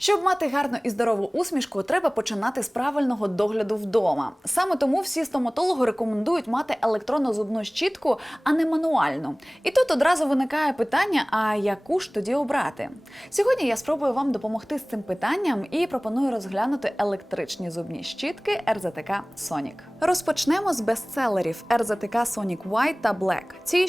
Щоб мати гарну і здорову усмішку, треба починати з правильного догляду вдома. Саме тому всі стоматологи рекомендують мати електронну зубну щітку, а не мануальну. І тут одразу виникає питання: а яку ж тоді обрати? Сьогодні я спробую вам допомогти з цим питанням і пропоную розглянути електричні зубні щітки РЗТК Sonic. Розпочнемо з бестселерів РЗТК Sonic White та Black. Ці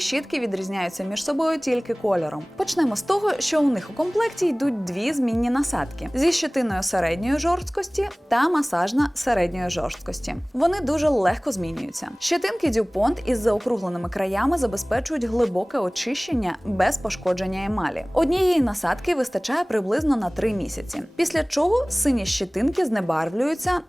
щітки відрізняються між собою тільки кольором. Почнемо з того, що у них у комплекті йдуть дві змінні насадки зі щетиною середньої жорсткості та масажна середньої жорсткості. Вони дуже легко змінюються. Щетинки DuPont із заокругленими краями забезпечують глибоке очищення без пошкодження емалі. Однієї насадки вистачає приблизно на 3 місяці. Після чого сині щетинки знебарвлюються,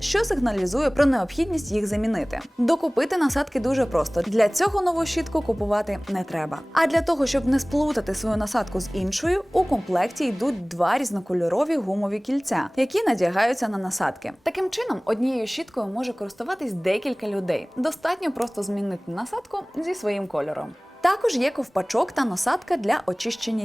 що сигналізує про необхідність їх замінити. Докупити насадки дуже просто. Для цього нову щітку купувати не треба. А для того, щоб не сплутати свою насадку з іншою, у комплекті йдуть два різнокольорові гумові кільця, які надягаються на насадки. Таким чином, однією щіткою може користуватись декілька людей. Достатньо просто змінити насадку зі своїм кольором. Також є ковпачок та насадка для очищення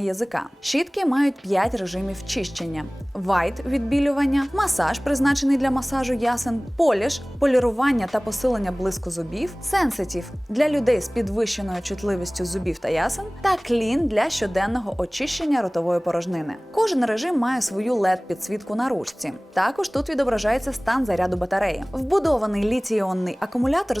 язика. Щітки мають 5 режимів чищення: вайт відбілювання, масаж, призначений для масажу ясен, поліш, полірування та посилення блиску зубів, сенситів для людей з підвищеною чутливістю зубів та ясен, та клін для щоденного очищення ротової порожнини. Кожен режим має свою led підсвітку на ручці. Також тут відображається стан заряду батареї. Вбудований літій-іонний акумулятор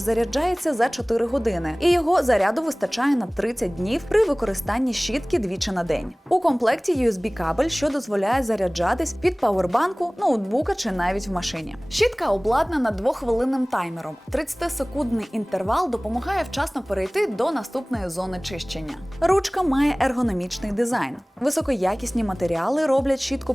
заряджається за 4 години, і його заряду вистачає на 30 днів при використанні щітки двічі на день. У комплекті USB-кабель, що дозволяє заряджатись від павербанку, ноутбука чи навіть в машині. Щітка обладнана двохвилинним таймером. 30-секундний інтервал допомагає вчасно перейти до наступної зони чищення. Ручка має ергономічний дизайн. Високоякісні матеріали роблять щітку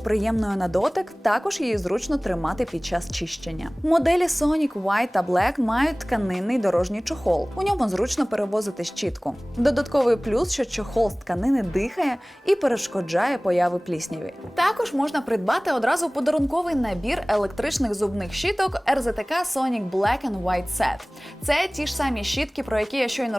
приємною на дотик, також її зручно тримати під час чищення. Моделі Sonic White та Black мають тканинний дорожній чохол. У ньому зручно перевозити щітку. Додатковий плюс, що чохол з тканини дихає і перешкоджає появи плісняві. Також можна придбати одразу подарунковий набір електричних зубних щіток RZTK Sonic Black and White Set. Це ті ж самі щітки, про які я щойно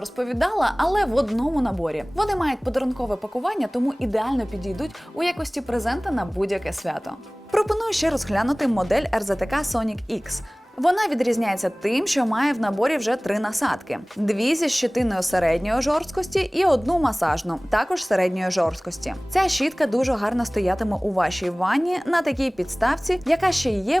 розповідала, але в одному наборі. Вони мають подарункове пакування, тому ідеально підійдуть у якості презента на будь-яке свято. Пропоную ще розглянути модель RZTK Sonic X. Вона відрізняється тим, що має в наборі вже три насадки: дві зі щитиною середньої жорсткості і одну масажну, також середньої жорсткості. Ця щітка дуже гарно стоятиме у вашій ванні на такій підставці, яка ще є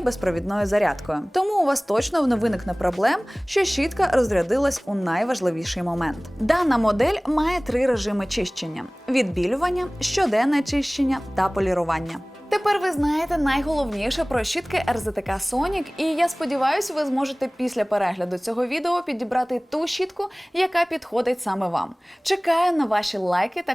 безпровідною зарядкою. Тому у вас точно не виникне проблем, що щітка розрядилась у найважливіший момент. Дана модель має три режими чищення: відбілювання, щоденне чищення та полірування. Тепер ви знаєте найголовніше про щітки РЗТК Sonic, і я сподіваюся, ви зможете після перегляду цього відео підібрати ту щітку, яка підходить саме вам. Чекаю на ваші лайки та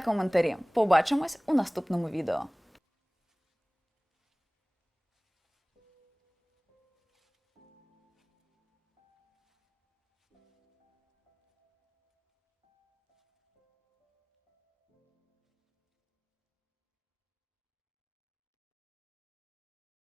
коментарі. Побачимось у наступному відео.